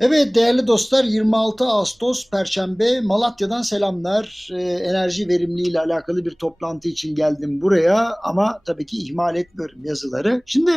Evet değerli dostlar 26 Ağustos Perşembe Malatya'dan selamlar. Ee, enerji verimliliği ile alakalı bir toplantı için geldim buraya ama tabii ki ihmal etmiyorum yazıları. Şimdi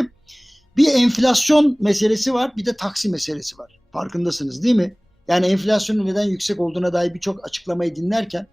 bir enflasyon meselesi var bir de taksi meselesi var. Farkındasınız değil mi? Yani enflasyonun neden yüksek olduğuna dair birçok açıklamayı dinlerken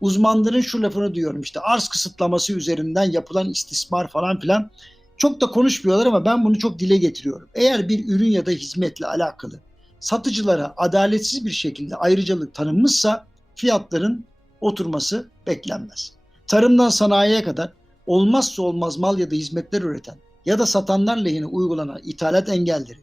uzmanların şu lafını duyuyorum işte arz kısıtlaması üzerinden yapılan istismar falan filan çok da konuşmuyorlar ama ben bunu çok dile getiriyorum. Eğer bir ürün ya da hizmetle alakalı satıcılara adaletsiz bir şekilde ayrıcalık tanınmışsa fiyatların oturması beklenmez. Tarımdan sanayiye kadar olmazsa olmaz mal ya da hizmetler üreten ya da satanlar lehine uygulanan ithalat engelleri,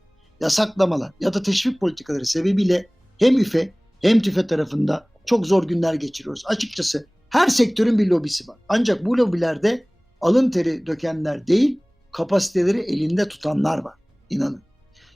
yasaklamalar ya da teşvik politikaları sebebiyle hem üfe hem tüfe tarafında çok zor günler geçiriyoruz. Açıkçası her sektörün bir lobisi var. Ancak bu lobilerde alın teri dökenler değil, kapasiteleri elinde tutanlar var. İnanın.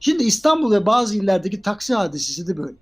Şimdi İstanbul ve bazı illerdeki taksi hadisesi de böyle.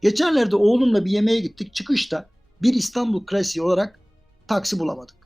Geçenlerde oğlumla bir yemeğe gittik. Çıkışta bir İstanbul klasiği olarak taksi bulamadık.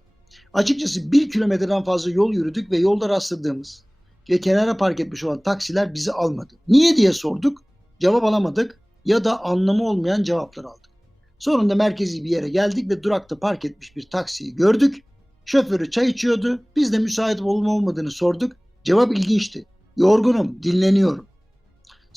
Açıkçası bir kilometreden fazla yol yürüdük ve yolda rastladığımız ve kenara park etmiş olan taksiler bizi almadı. Niye diye sorduk. Cevap alamadık ya da anlamı olmayan cevaplar aldık. Sonunda merkezi bir yere geldik ve durakta park etmiş bir taksiyi gördük. Şoförü çay içiyordu. Biz de müsait olup olmadığını sorduk. Cevap ilginçti. Yorgunum, dinleniyorum.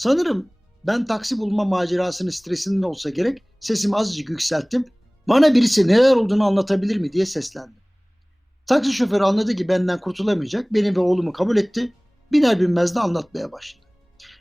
Sanırım ben taksi bulma macerasının stresinden olsa gerek sesimi azıcık yükselttim. Bana birisi neler olduğunu anlatabilir mi diye seslendim. Taksi şoförü anladı ki benden kurtulamayacak. Beni ve oğlumu kabul etti. Biner binmez de anlatmaya başladı.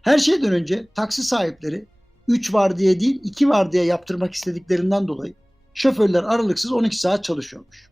Her şeyden önce taksi sahipleri 3 var diye değil 2 var diye yaptırmak istediklerinden dolayı şoförler aralıksız 12 saat çalışıyormuş.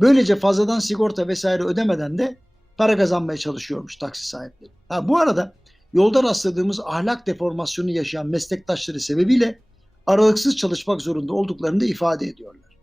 Böylece fazladan sigorta vesaire ödemeden de para kazanmaya çalışıyormuş taksi sahipleri. Ha, bu arada yolda rastladığımız ahlak deformasyonu yaşayan meslektaşları sebebiyle aralıksız çalışmak zorunda olduklarını da ifade ediyorlar.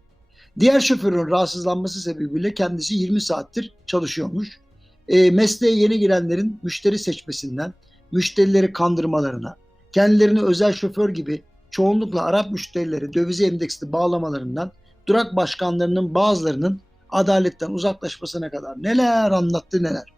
Diğer şoförün rahatsızlanması sebebiyle kendisi 20 saattir çalışıyormuş. E, mesleğe yeni girenlerin müşteri seçmesinden, müşterileri kandırmalarına, kendilerini özel şoför gibi çoğunlukla Arap müşterileri dövize endeksli bağlamalarından, durak başkanlarının bazılarının adaletten uzaklaşmasına kadar neler anlattı neler.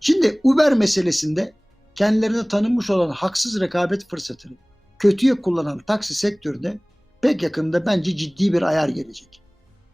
Şimdi Uber meselesinde kendilerine tanınmış olan haksız rekabet fırsatını kötüye kullanan taksi sektörüne pek yakında bence ciddi bir ayar gelecek.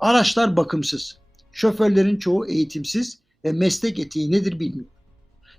Araçlar bakımsız, şoförlerin çoğu eğitimsiz ve meslek etiği nedir bilmiyor.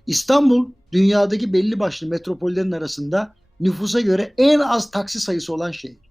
İstanbul dünyadaki belli başlı metropollerin arasında nüfusa göre en az taksi sayısı olan şehir.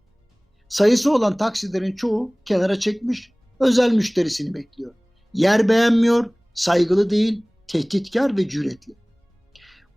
Sayısı olan taksilerin çoğu kenara çekmiş, özel müşterisini bekliyor. Yer beğenmiyor, saygılı değil, tehditkar ve cüretli.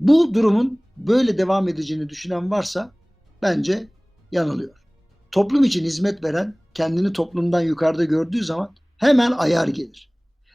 Bu durumun böyle devam edeceğini düşünen varsa bence yanılıyor. Toplum için hizmet veren kendini toplumdan yukarıda gördüğü zaman hemen ayar gelir.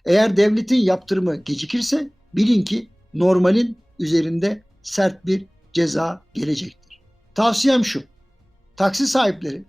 Eğer devletin yaptırımı gecikirse bilin ki normalin üzerinde sert bir ceza gelecektir. Tavsiyem şu. Taksi sahipleri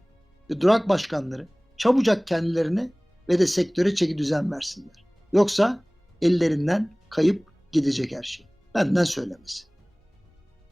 ve durak başkanları çabucak kendilerine ve de sektöre çeki düzen versinler. Yoksa ellerinden kayıp gidecek her şey. Benden söylemesi.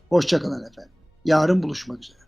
Hoşçakalın efendim. Yarın buluşmak üzere.